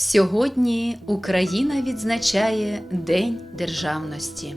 Сьогодні Україна відзначає День Державності.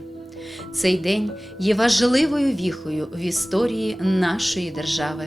Цей день є важливою віхою в історії нашої держави,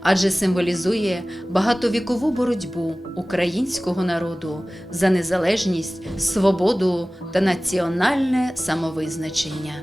адже символізує багатовікову боротьбу українського народу за незалежність, свободу та національне самовизначення.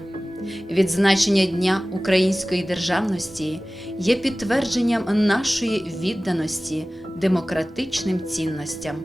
Відзначення Дня української державності є підтвердженням нашої відданості демократичним цінностям,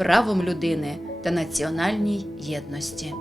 правом людини та національній єдності.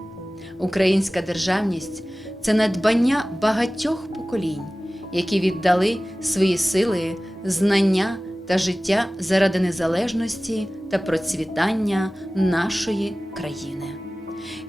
Українська державність це надбання багатьох поколінь, які віддали свої сили, знання та життя заради незалежності та процвітання нашої країни.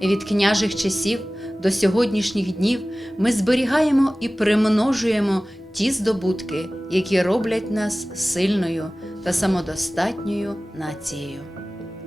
Від княжих часів до сьогоднішніх днів ми зберігаємо і примножуємо ті здобутки, які роблять нас сильною та самодостатньою нацією.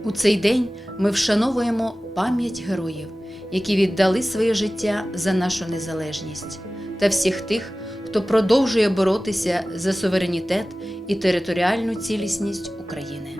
У цей день ми вшановуємо пам'ять героїв, які віддали своє життя за нашу незалежність, та всіх тих, хто продовжує боротися за суверенітет і територіальну цілісність України.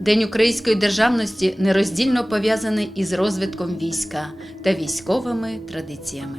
День української державності нероздільно пов'язаний із розвитком війська та військовими традиціями.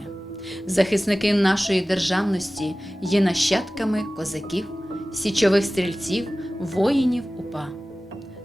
Захисники нашої державності є нащадками козаків, січових стрільців, воїнів УПА.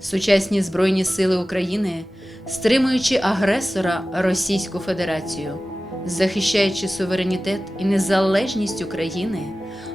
Сучасні Збройні Сили України, стримуючи агресора Російську Федерацію, захищаючи суверенітет і незалежність України,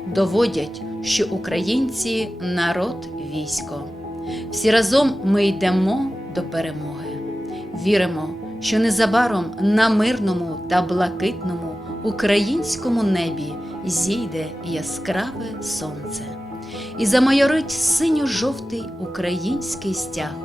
доводять, що українці народ військо. Всі разом ми йдемо до перемоги. Віримо, що незабаром на мирному та блакитному українському небі зійде яскраве сонце і замайорить синьо-жовтий український стяг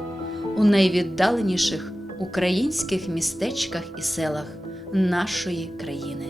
у найвіддаленіших українських містечках і селах нашої країни.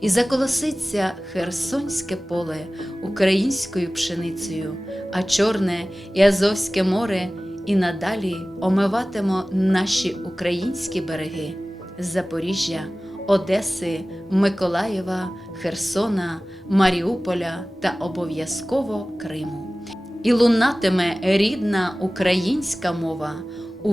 І заколоситься Херсонське поле українською пшеницею, а Чорне і Азовське море і надалі омиватимо наші українські береги Запоріжжя, Одеси, Миколаєва, Херсона, Маріуполя та обов'язково Криму. І лунатиме рідна українська мова у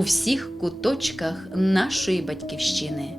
всіх куточках нашої батьківщини.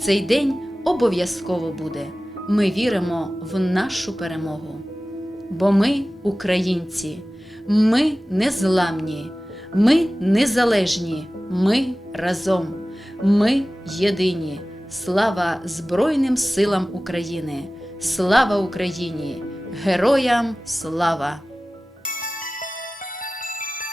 Цей день обов'язково буде. Ми віримо в нашу перемогу. Бо ми українці, ми незламні, ми незалежні, ми разом, ми єдині. Слава Збройним силам України! Слава Україні! Героям слава!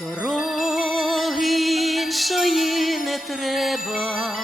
Дороги іншої не треба,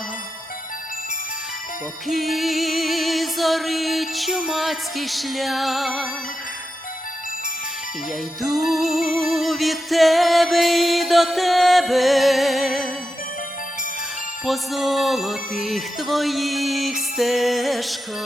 поки зорить чумацький шлях, я йду від тебе і до тебе по золотих твоїх стежках.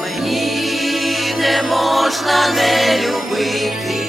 Мені не можна не любити,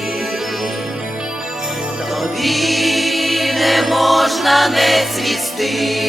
тобі не можна не цвісти,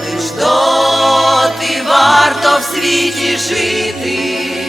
лиш доти варто в світі жити,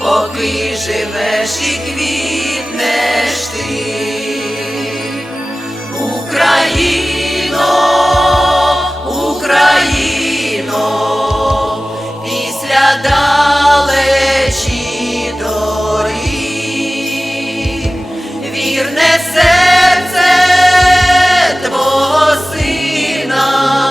поки живеш і квітнеш ти,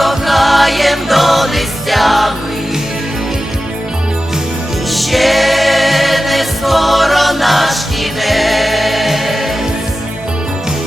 кохаєм до нестями, і ще не скоро наш кінець,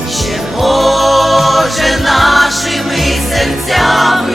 ще може нашими серцями